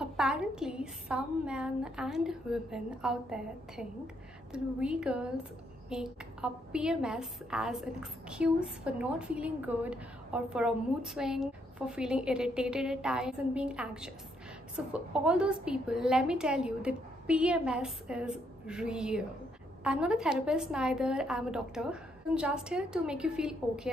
Apparently, some men and women out there think that we girls make up PMS as an excuse for not feeling good or for a mood swing, for feeling irritated at times and being anxious. So, for all those people, let me tell you that PMS is real. I'm not a therapist, neither I'm a doctor. I'm just here to make you feel okay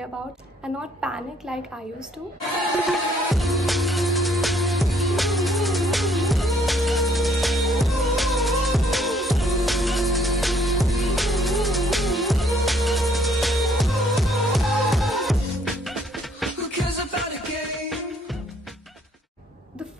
about and not panic like I used to.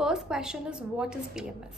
First question is what is PMS?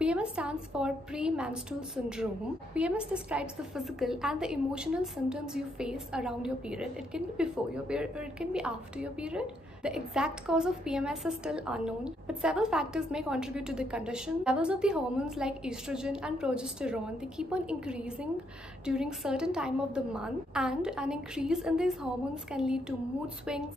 PMS stands for premenstrual syndrome. PMS describes the physical and the emotional symptoms you face around your period. It can be before your period or it can be after your period. The exact cause of PMS is still unknown, but several factors may contribute to the condition. Levels of the hormones like estrogen and progesterone, they keep on increasing during certain time of the month and an increase in these hormones can lead to mood swings,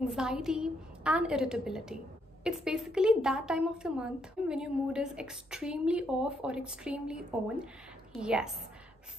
anxiety and irritability. It's basically that time of the month when your mood is extremely off or extremely on. Yes.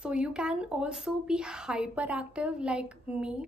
So you can also be hyperactive like me.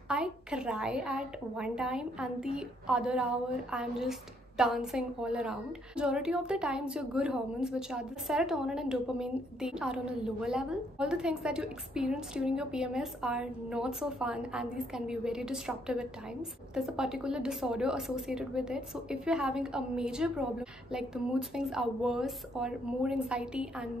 I cry at one time and the other hour I'm just dancing all around. Majority of the times your good hormones which are the serotonin and dopamine they are on a lower level. All the things that you experience during your PMS are not so fun and these can be very disruptive at times. There's a particular disorder associated with it. So if you're having a major problem like the mood swings are worse or more anxiety and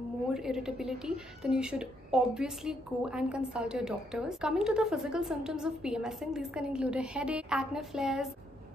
more irritability then you should obviously go and consult your doctors. Coming to the physical symptoms of PMSing, these can include a headache, acne flares,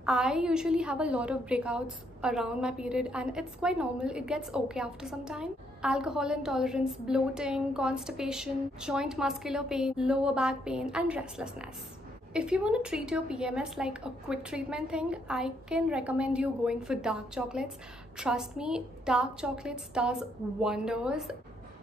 I usually have a lot of breakouts around my period and it's quite normal. It gets okay after some time. Alcohol intolerance, bloating, constipation, joint muscular pain, lower back pain and restlessness. If you want to treat your PMS like a quick treatment thing, I can recommend you going for dark chocolates. Trust me, dark chocolates does wonders.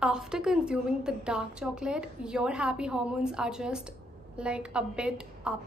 After consuming the dark chocolate, your happy hormones are just like a bit up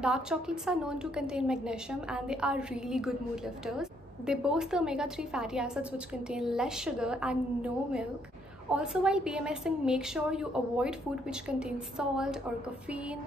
Dark chocolates are known to contain magnesium and they are really good mood lifters. They boast the omega-3 fatty acids which contain less sugar and no milk. Also while PMSing, make sure you avoid food which contains salt or caffeine.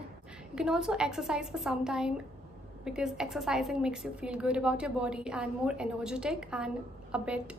You can also exercise for some time because exercising makes you feel good about your body and more energetic and a bit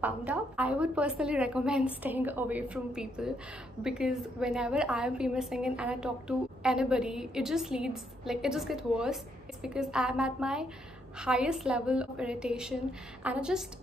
pumped up. I would personally recommend staying away from people because whenever I am PMSing and I talk to anybody, it just leads, like it just gets worse. It's because I'm at my highest level of irritation and I just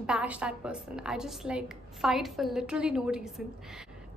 bash that person. I just like fight for literally no reason.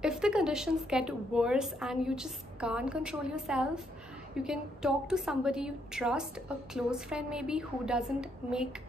If the conditions get worse and you just can't control yourself, you can talk to somebody you trust, a close friend maybe who doesn't make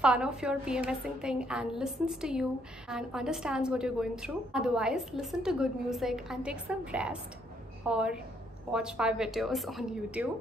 fun of your PMSing thing and listens to you and understands what you're going through. Otherwise, listen to good music and take some rest or watch my videos on YouTube.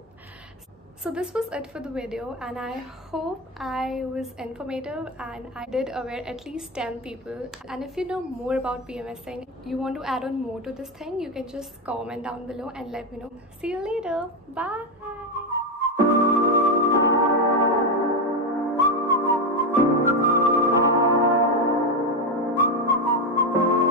So this was it for the video and I hope I was informative and I did aware at least 10 people. And if you know more about PMSing, you want to add on more to this thing, you can just comment down below and let me know. See you later. Bye.